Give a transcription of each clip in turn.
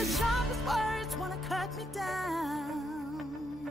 The sharpest words wanna cut me down,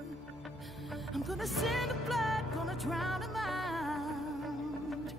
I'm gonna send the blood, gonna drown them out.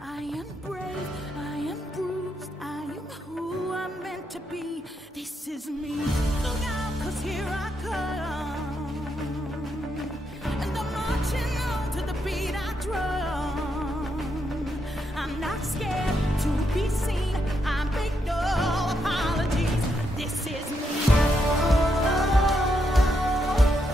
I am brave, I am bruised, I am who I'm meant to be. This is me. Look out, cause here I come.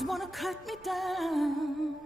Sharpest wanna cut me down,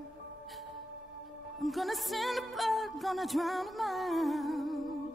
I'm gonna send the blood, gonna drown them out.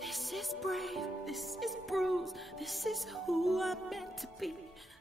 This is brave, this is bruised, this is who I'm meant to be.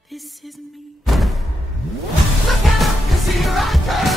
This is me. Look out, 'cause here I come.